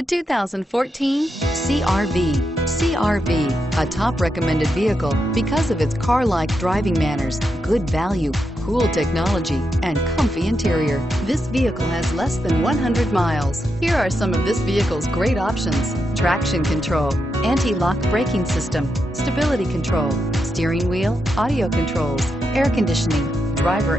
The 2014 CRV. CRV, a top recommended vehicle because of its car-like driving manners, good value, cool technology, and comfy interior. This vehicle has less than 100 miles. Here are some of this vehicle's great options. Traction control, anti-lock braking system, stability control, steering wheel, audio controls, air conditioning, driver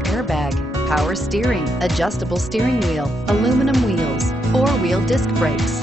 airbag, power steering, adjustable steering wheel, aluminum wheels, four-wheel disc brakes.